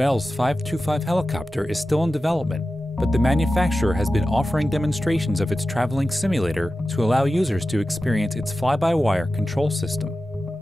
Bell's 525 helicopter is still in development, but the manufacturer has been offering demonstrations of its traveling simulator to allow users to experience its fly-by-wire control system.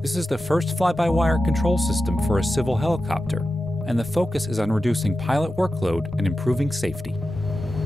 This is the first fly-by-wire control system for a civil helicopter, and the focus is on reducing pilot workload and improving safety.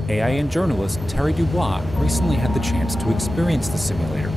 AIN journalist Thierry Dubois recently had the chance to experience the simulator.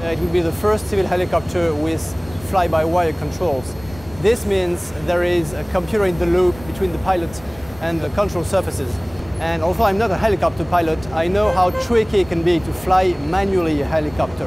Uh, it will be the first civil helicopter with fly-by-wire controls. This means there is a computer in the loop between the pilot and the control surfaces. And although I'm not a helicopter pilot, I know how tricky it can be to fly manually a helicopter.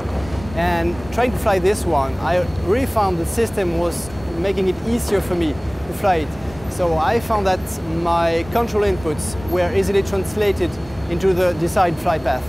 And trying to fly this one, I really found the system was making it easier for me to fly it. So I found that my control inputs were easily translated into the desired flight path.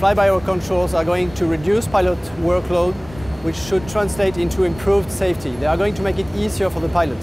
Fly-by-wire controls are going to reduce pilot workload, which should translate into improved safety. They are going to make it easier for the pilot.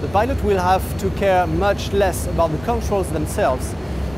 The pilot will have to care much less about the controls themselves,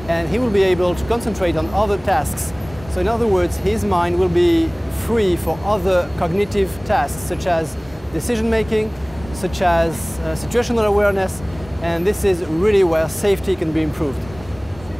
and he will be able to concentrate on other tasks. So in other words, his mind will be free for other cognitive tasks, such as decision making, such as uh, situational awareness, and this is really where safety can be improved.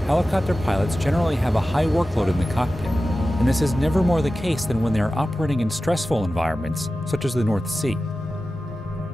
Helicopter pilots generally have a high workload in the cockpit, and this is never more the case than when they are operating in stressful environments, such as the North Sea.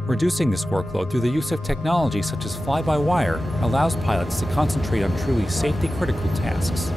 Reducing this workload through the use of technology such as fly-by-wire allows pilots to concentrate on truly safety-critical tasks.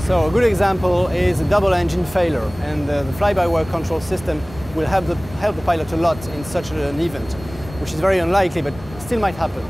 So a good example is a double engine failure, and uh, the fly-by-wire control system will help the, help the pilot a lot in such an event, which is very unlikely, but still might happen.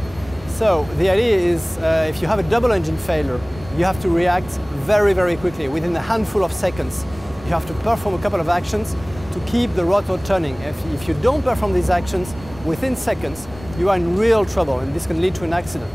So the idea is uh, if you have a double engine failure, you have to react very, very quickly, within a handful of seconds. You have to perform a couple of actions to keep the rotor turning. If, if you don't perform these actions within seconds, you are in real trouble and this can lead to an accident.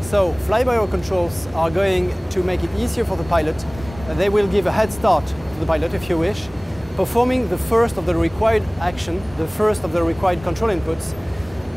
So fly-by-wire controls are going to make it easier for the pilot. They will give a head start to the pilot if you wish, performing the first of the required action, the first of the required control inputs,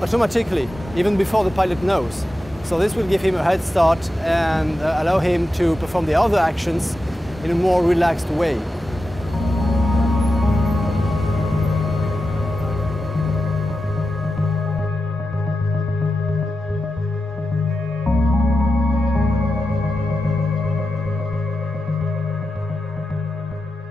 automatically, even before the pilot knows. So this will give him a head start and uh, allow him to perform the other actions in a more relaxed way.